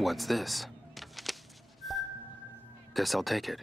What's this? Guess I'll take it.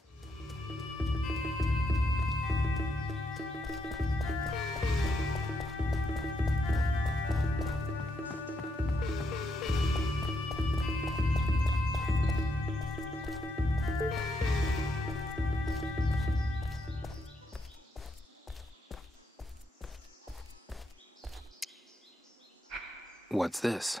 What's this?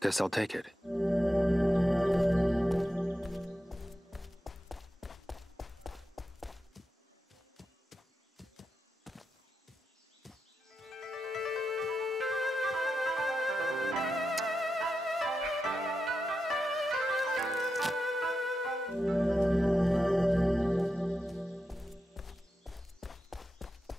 Guess I'll take it.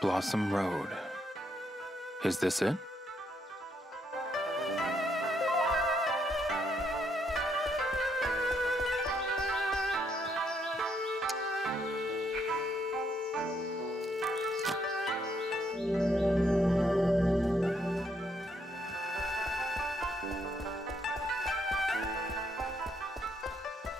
Blossom Road. Is this it?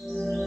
Thank.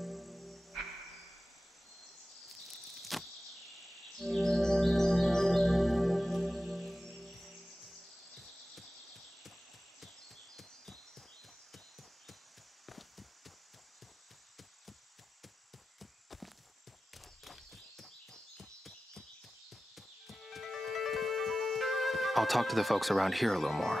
I'll talk to the folks around here a little more.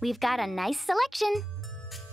We've got a nice selection.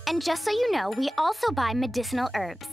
And just so you know, we also buy medicinal herbs.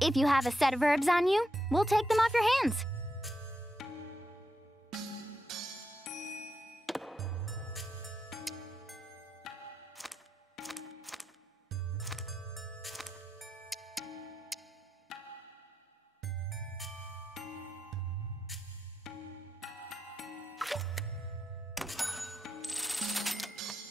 If you have a set of herbs on you, we'll take them off your hands.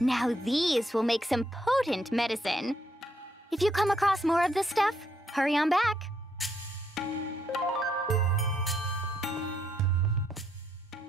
Now these will make some potent medicine. If you come across more of this stuff, hurry on back.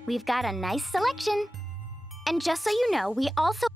We've got a nice selection. And just so you know, we also...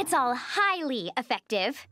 It's all highly effective.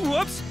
Whoops!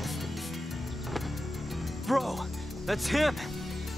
Bro, that's him!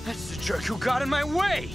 That's the jerk who got in my way!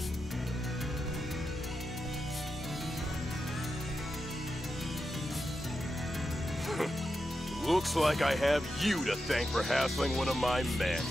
Looks like I have you to thank for hassling one of my men.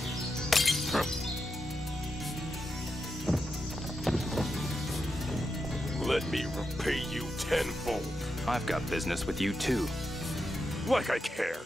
Let me repay you tenfold. I've got business with you too. Like I care.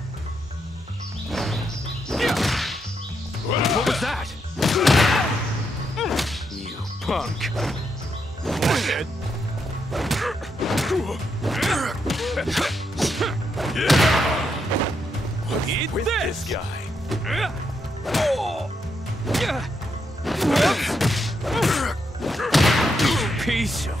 Piece of...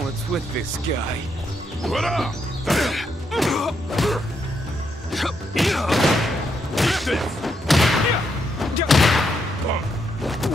What's with this guy? What up?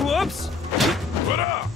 Whoops! What up?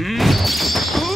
Oh,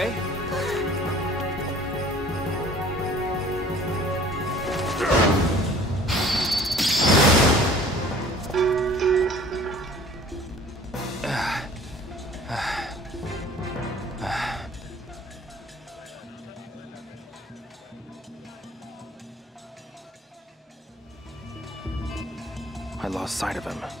lost sight of him.